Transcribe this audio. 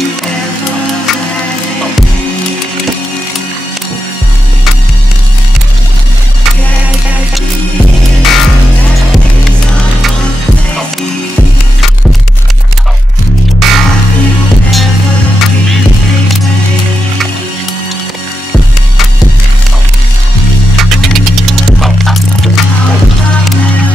you